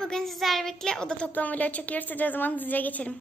Bugün sizlerle birlikte oda toplama vlogu çekiyoruz. Hadi o zaman hızlıca geçelim.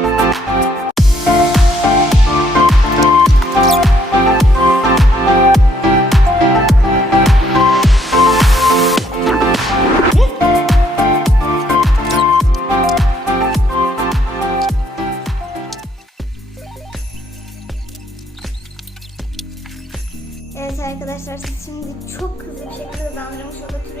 Arkadaşlar siz şimdi çok hızlı bir şekilde hızlandırmış oda turu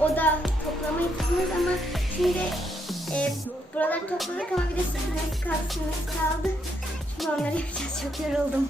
oda toplamayı yapıyorsunuz ama şimdi e, buraları topladık ama bir de süpürmesi kaldı, silmesi kaldı. Şimdi onları yapacağız. Çok yoruldum.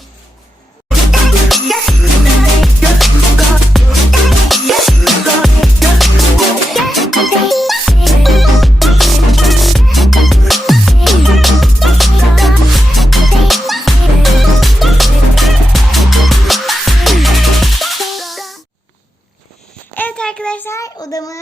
Evet arkadaşlar odamı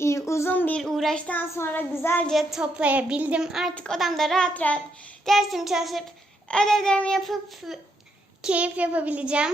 e, uzun bir uğraştan sonra güzelce toplayabildim. Artık odamda rahat rahat dersimi çalışıp ödevlerimi yapıp keyif yapabileceğim.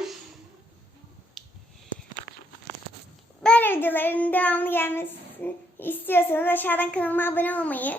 Böyle videoların devamlı gelmesini istiyorsanız aşağıdan kanalıma abone olmayı,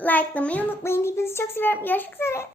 likelamayı unutmayın. Hepinizi çok seviyorum. Görüşmek üzere.